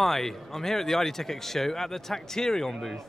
Hi, I'm here at the IDTechEx show at the Tacterion booth.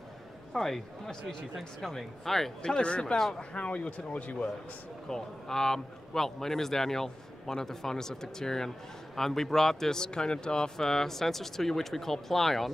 Hi, nice to meet you. Thanks for coming. Hi, thank Tell you us about much. how your technology works. Cool. Um, well, my name is Daniel, one of the founders of Tacterion, and we brought this kind of uh, sensors to you, which we call Plyon.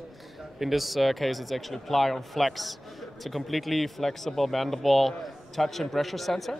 In this uh, case, it's actually Plyon Flex. It's a completely flexible, bendable touch and pressure sensor.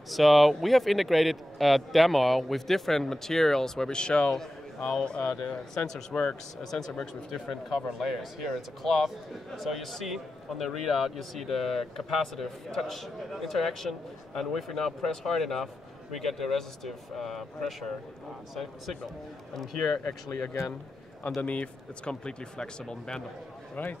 So we have integrated a demo with different materials where we show how uh, the sensors works. A sensor works with different cover layers. Here it's a cloth. So you see on the readout, you see the capacitive touch interaction, and if we now press hard enough, we get the resistive uh, pressure uh, signal. And here, actually, again, underneath, it's completely flexible and bendable. Right.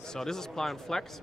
So this is Plyon Flex.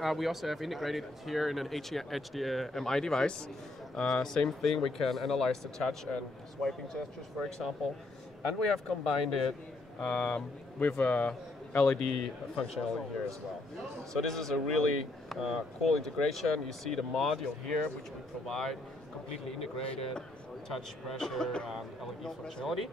Uh, we also have integrated here in an HDMI device. Uh, same thing, we can analyze the touch and swiping gestures, for example. And we have combined it um, with a LED functionality here as well. So this is a really uh, cool integration. You see the module here, which we provide, completely integrated, touch, pressure, and LED functionality.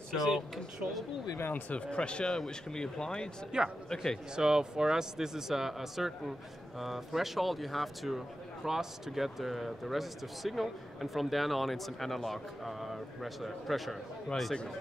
Is it controllable, the amount of pressure which can be applied? Yeah. Okay. So for us, this is a, a certain uh, threshold you have to cross to get the, the resistive signal, and from then on, it's an analog uh, pressure, pressure Right. signal.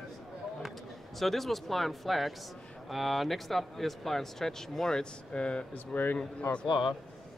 So this was Plyon Flex. Uh, next up is Plyon Stretch. Moritz uh, is wearing our glove,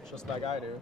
just like I do.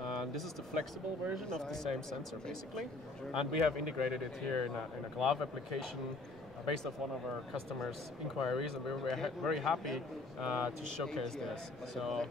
Uh, this is the flexible version of the same sensor, basically. And we have integrated it here in a, in a glove application uh, based off one of our customers' inquiries, and we were very happy uh, to showcase this. So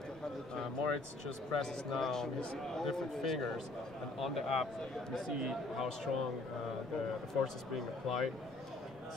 uh, Moritz just presses now his different fingers, and on the app, you see how strong uh, the, the force is being applied.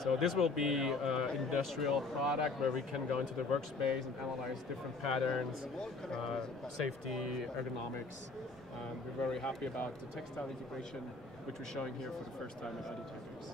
So this will be an industrial product where we can go into the workspace and analyze different patterns, uh, safety, ergonomics. Um, we're very happy about the textile integration, which we're showing here for the first time at IDTechEx.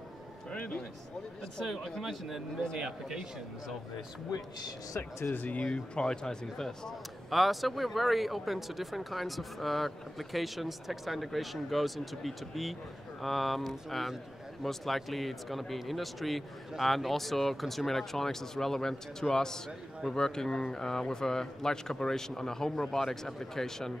Very nice. And so I can imagine there are many applications of this. Which sectors are you prioritizing first? Uh, so we're very open to different kinds of uh, applications. Textile integration goes into B2B, um, and most likely it's going to be in industry, and also consumer electronics is relevant to us. We're working uh, with a large corporation on a home robotics application,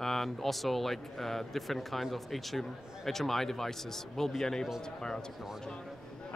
and also like uh, different kinds of HM, HMI devices will be enabled by our technology.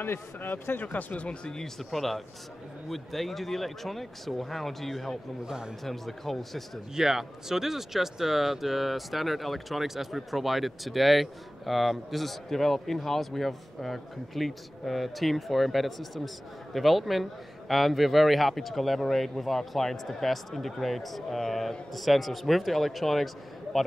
And if uh, potential customers wanted to use the product, would they do the electronics, or how do you help them with that in terms of the whole system? Yeah, so this is just the, the standard electronics as we provided today. Um, this is developed in-house. We have a complete uh, team for embedded systems development, and we're very happy to collaborate with our clients to best integrate uh, the sensors with the electronics. But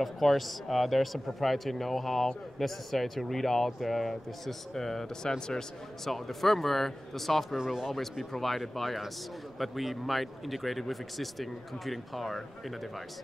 of course, uh, there's some proprietary know-how necessary to read out the, the, uh, the sensors. So the firmware, the software will always be provided by us, but we might integrate it with existing computing power in a device.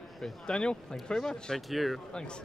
Daniel, thank you very much. Thank you. Thanks.